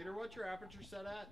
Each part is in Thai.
Peter, what's your aperture set at?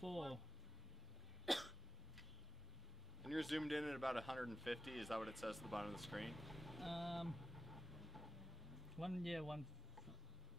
four. And you're zoomed in at about 150. Is that what it says at the bottom of the screen? Um, one yeah one,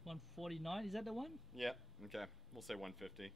one forty nine. Is that the one? Yeah. Okay. We'll say 150.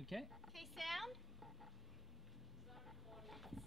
Okay. Okay, sound.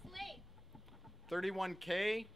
Slate. 31K.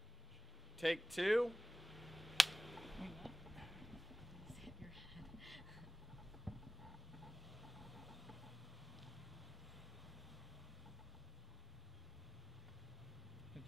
Take two.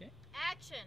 Okay. Action.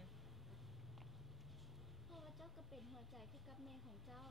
เพราะว่าเจ้าก็เป็นหัวใจคือกับแม่ของเจ้า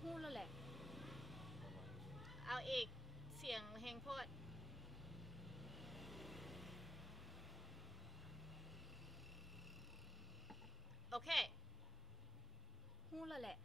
พูดแล้วแหละ เอาอีกเสียงเพลงโพดโอเคพูดแล้วแหละ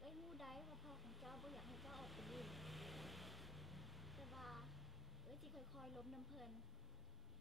ได้มู่ได้ว่าพ่อของเจ้าบ่อยากให้เจ้าออกไปเล่นแต่ว่าเอ้ยสิค่อยๆ ล้มน้ำเพลิน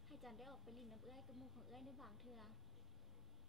ให้จันได้ออกไปลินน้ำเอื้อยกับหมู่ของเอื้อยในบางเทือ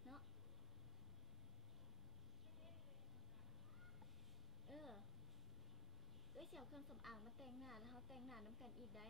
เนาะเออเอ้ยเสิเอาเครื่องสำอางมาแต่งหน้าแล้วเฮาแต่งหน้าน้ำกันอีกได้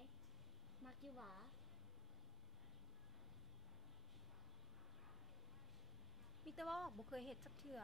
มักยู่หวามีแต่ว่าบ่เคยเฮ็ดสักเทื่อ